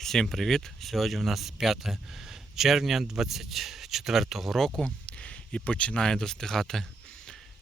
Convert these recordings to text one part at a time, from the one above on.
Всім привіт! Сьогодні у нас 5 червня 2024 року і починає достигати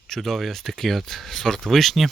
чудовий ось такий от сорт вишні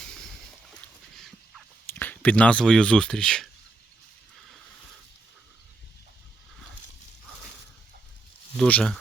під назвою Зустріч. Дуже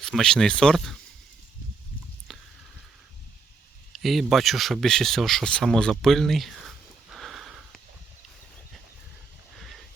смачний сорт. І бачу, що більше всього, що самозапильний.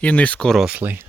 І низькорослий.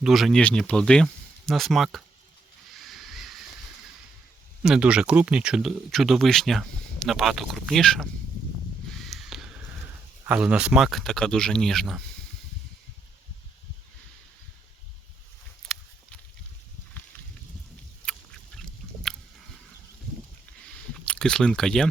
Дуже ніжні плоди на смак. Не дуже крупні, чудо- чудовишня, набагато крупніша. Але на смак така дуже ніжна. Кислинка є.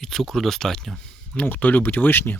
І цукру достатньо. Ну, хто любить вишні,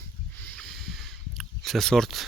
це сорт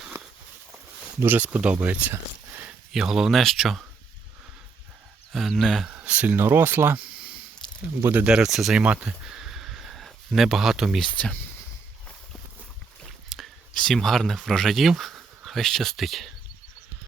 дуже сподобається. І головне, що е, не сильно росла, буде деревце займати небагато місця. Всім гарних врожаїв, хай щастить!